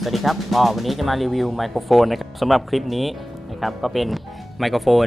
สวัสดีครับก็วันนี้จะมารีวิวไมโครโฟนนะครับสำหรับคลิปนี้นะครับก็เป็นไมโครโฟน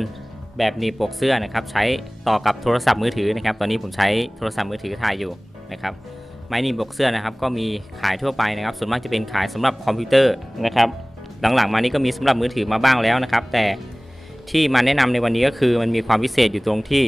แบบหนีบปกเสื้อนะครับใช้ต่อกับโทรศัพท์มือถือนะครับ ตอนนี้ผมใช้โทรศัพท์มือถือถ่ายอยู่นะครับไม้หนีบปกเสื้อนะครับ ก็มีขายทั่วไปนะครับ ส่วนมากจะเป็นขายสำหรับคอมพิวเตอร์นะครับ หลังๆมานี้ก็มีสำหรับมือถือมาบ้างแล้วนะครับ แต่ที่มาแนะนำในวันนี้ก็คือมันมีความพิเศษอยู่ตรงที่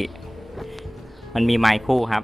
มันมีไมค์คู่ครับ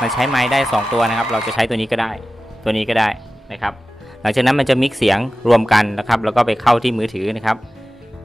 มันใช้ไม้ได้ 2 ตัวนะครับ เราจะใช้ตัวนี้ก็ได้ ตัวนี้ก็ได้นะครับ หลังจากนั้นมันจะมิกซ์เสียงรวมกันนะครับ แล้วก็ไปเข้าที่มือถือนะครับ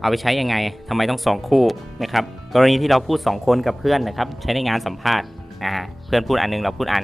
เอาไปใช้ยังไงทำไมต้อง 2 คู่นะครับ กรณีที่เราพูด 2 คนกับเพื่อนนะครับ ใช้ในงานสัมภาษณ์อ่าเพื่อนพูดอันหนึงเราพูดอัน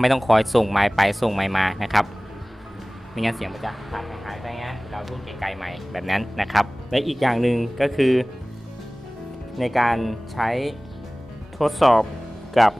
ไม่ต้องคอยส่งไม้ไปส่งไม้มานะครับไม่งั้นเสียงมันจะขาดหายไปไงเราพูดไกลๆไม้แบบนั้นนะครับ และอีกอย่างหนึ่งก็คือ ในการใช้ทดสอบกับ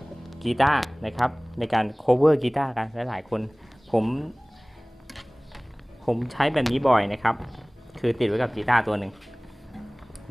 กีตาร์นะครับ ในการ cover กีตาร์กันหลายๆคน ผม ผมใช้แบบนี้บ่อยนะครับ คือติดไว้กับกีตาร์ตัวหนึ่ง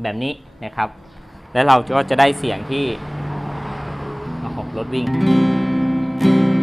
แบบนี้นะครับ แล้วเราก็จะได้เสียงที่โอ้โหรถวิ่ง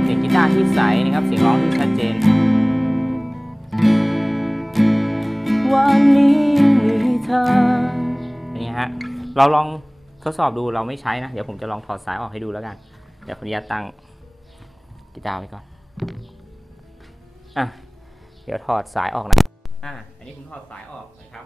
เสียงกีตาร์ที่ใสนะครับ เสียงร้องที่ชัดเจน วันนี้มีเธอ นี้ฮะ เราลองทดสอบดูเราไม่ใช้นะ เดี๋ยวผมจะลองถอดสายออกให้ดูแล้วกัน เดี๋ยวขออนุญาตตั้งกีตาร์ไว้ก่อน อะ เดี๋ยวถอดสายออกนะอะอันนี้ผมถอดสายออกนะครับ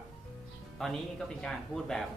ตอนนี้ก็เป็นการพูดแบบ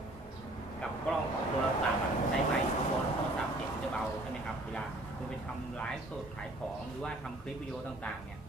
กับกล้องของโทรศัพท์ใช้ไมค์โฟนโทรศัพท์เสียงจะเบาใช่ไหมครับเวลาคุณไปทำไลฟ์สดขายของหรือว่าทำคลิปวิดีโอต่างๆ เนี่ย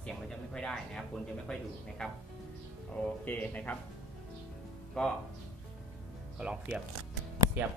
เสียงมันจะไม่ค่อยได้นะครับคนจะไม่ค่อยดูนะครับ โอเคนะครับ ก็ก็ลองเสียบเสียบ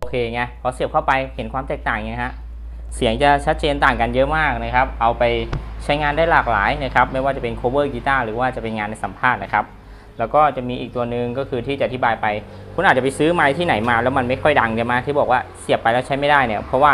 โอเคไงพอเสียบเข้าไปเห็นความแตกต่างไงฮะ เสียงจะชัดเจนต่างกันเยอะมากนะครับ เอาไปใช้งานได้หลากหลายนะครับ ไม่ว่าจะเป็น cover กีตาร์หรือว่าจะเป็นงานในสัมภาษณ์นะครับ แล้วก็จะมีอีกตัวหนึ่งก็คือที่จะอธิบายไป คุณอาจจะไปซื้อไมค์ที่ไหนมาแล้วมันไม่ค่อยดังใช่ไหมที่บอกว่าเสียบไปแล้วใช้ไม่ได้เนี่ย เพราะว่า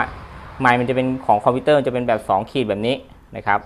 ไมค์มันจะเป็นของคอมพิวเตอร์จะเป็นแบบ 2 ขีดแบบนี้นะครับ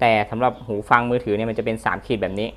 แต่สำหรับหูฟังมือถือเนี่ยมันจะเป็น 3 ขีดแบบนี้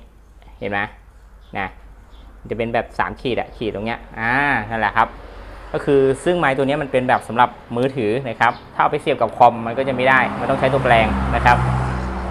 เห็นไหมนะจะเป็นแบบ 3 ขีดอะขีดตรงเนี้ย อ่า นั่นแหละครับ ก็คือซึ่งไม้ตัวนี้มันเป็นแบบสำหรับมือถือนะครับ ถ้าเอาไปเสียบกับคอมมันก็จะไม่ได้ มันต้องใช้ตัวแปลงนะครับ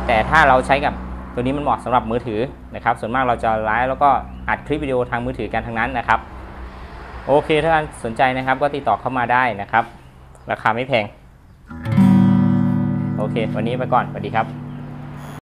แต่ถ้าเราใช้กับตัวนี้มันเหมาะสำหรับมือถือนะครับ ส่วนมากเราจะไลฟ์แล้วก็อัดคลิปวิดีโอทางมือถือกันทั้งนั้นนะครับ โอเคถ้าท่านสนใจนะครับ ก็ติดต่อเข้ามาได้นะครับ ราคาไม่แพง โอเค วันนี้ไปก่อนสวัสดีครับ